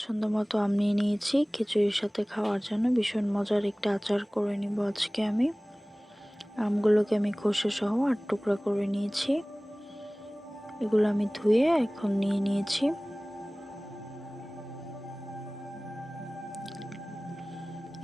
পছন্দ মতো আম নিয়ে নিয়েছি। খিচুড়ির সাথে খাওয়ার জন্য ভীষণ মজার একটা আচার করে নিব আজকে আমি। আমগুলোকে আমি খোসা সহ আট টুকরা করে নিয়েছি। এগুলো আমি ধুয়ে এখন নিয়ে নিয়েছি।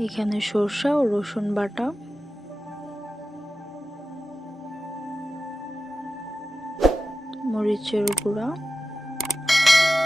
এখানে সরষা ও রসুন বাটা। মরিচের গুঁড়া।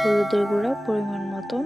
হলুদের গুঁড়া পরিমাণ মতন।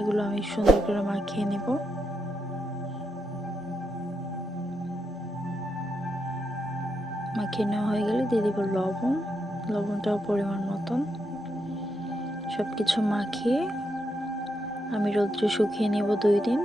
এগুলো আমি সুন্দর করে মাখিয়ে নিব। মাখিয়ে নেওয়া হয়ে গেলে দিয়ে দিব লবণ। লবণটাও পরিমাণ মতন। সব কিছু মাখিয়ে আমি রৌদ্রে শুকিয়ে নেব দুই দিন।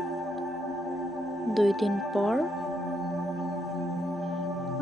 দুই দিন পর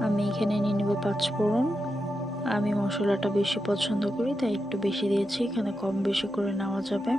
আমি এখানে নিয়ে নেব পাঁচফোড়ন। আমি মশলাটা বেশি পছন্দ করি, তাই একটু বেশি দিয়েছি, এখানে কম বেশি করে নেওয়া যাবে।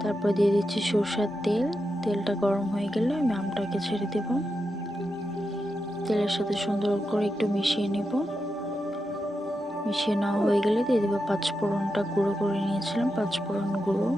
তারপর দিয়ে দিচ্ছি সরষার তেল, তেলটা গরম হয়ে গেলে আমি আমটাকে ছেড়ে দেব। তেলের সাথে সুন্দর করে একটু মিশিয়ে নেব। মিশিয়ে নেওয়া হয়ে গেলে দিয়ে দেবো পাঁচফোড়নটা গুঁড়ো করে নিয়েছিলাম, পাঁচফোড়ন গুঁড়ো।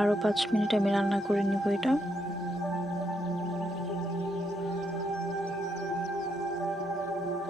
আরও পাঁচ মিনিট আমি রান্না করে নিব এটা।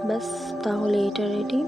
ব্যাস তাহলে এটা রেডি